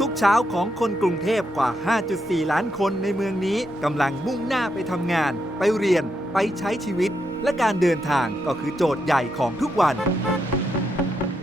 ทุกๆเช้าของคนกรุงเทพกว่า 5.4 ล้านคนในเมืองนี้กำลังมุ่งหน้าไปทำงาน ไปเรียน ไปใช้ชีวิต และการเดินทางก็คือโจทย์ใหญ่ของทุกวัน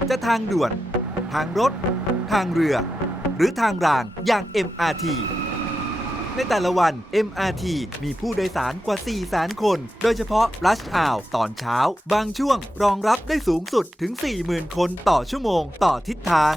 จะทางด่วน ทางรถ ทางเรือ หรือทางรางอย่าง MRT ในแต่ละวัน MRT มีผู้โดยสารกว่า4 0 0 0 0คน โดยเฉพาะ Rush Hour ตอนเช้า บางช่วงรองรับได้สูงสุดถึง 40,000 คนต่อชั่วโมงต่อทิศทาง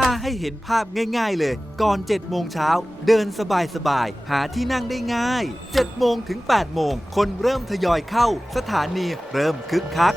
ถ้าให้เห็นภาพง่าย ๆ เลย ก่อน7โมงเช้าเดินสบายๆ หาที่นั่งได้ง่าย7โมงถึง8โมงคนเริ่มทยอยเข้า สถานีเริ่มคึกคัก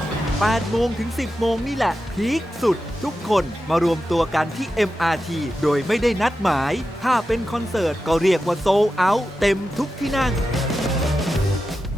8โมงถึง 10 โมงนี่แหละ พีคสุด ทุกคนมารวมตัวกันที่ MRT โดยไม่ได้นัดหมาย ถ้าเป็นคอนเสิร์ตก็เรียกว่าโซลเอาเต็มทุกที่นั่ง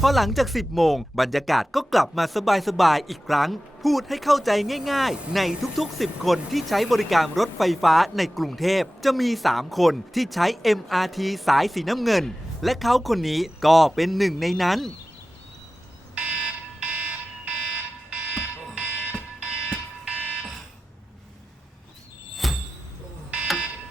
พอหลังจาก 10 โมง บรรยากาศก็กลับมาสบายๆอีกครั้ง พูดให้เข้าใจง่ายๆ ในทุกๆ 10 คนที่ใช้บริการรถไฟฟ้าในกรุงเทพ จะมี 3 คนที่ใช้ MRT สายสีน้ำเงิน และเขาคนนี้ก็เป็นหนึ่งในนั้น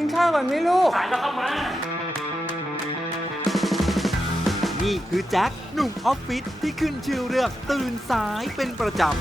กินข้าวก่อนไหมลูก สายแล้วครับมา นี่คือแจ็คหนุ่มออฟฟิศที่ขึ้นชื่อเรื่องตื่นสายเป็นประจำ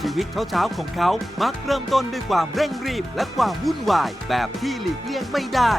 ชีวิตเช้าๆของเขามักเริ่มต้นด้วยความเร่งรีบและความวุ่นวาย แบบที่หลีกเลี่ยงไม่ได้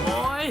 โอ้ย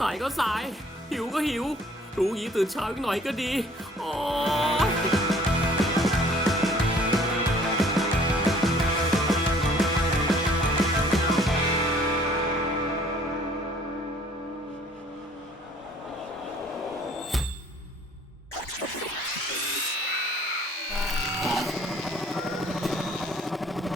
สายก็สาย หิวก็หิว รู้อย่างนี้ตื่นเช้าอีกหน่อยก็ดี โอ้ย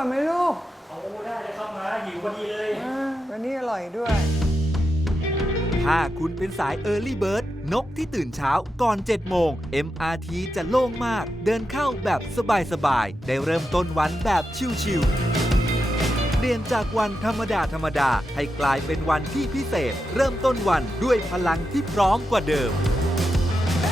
กินข้าวก่อนไหมลูกโอ้ได้เลยครับมาหิวพอดีเลยอ่าวันนี้อร่อยด้วย ถ้าคุณเป็นสาย Early Bird นกที่ตื่นเช้าก่อน 7 โมง MRT จะโล่งมาก เดินเข้าแบบสบายๆ ได้เริ่มต้นวันแบบชิลๆเปลี่ยนจากวันธรรมดาธรรมดาให้กลายเป็นวันที่พิเศษ เริ่มต้นวันด้วยพลังที่พร้อมกว่าเดิม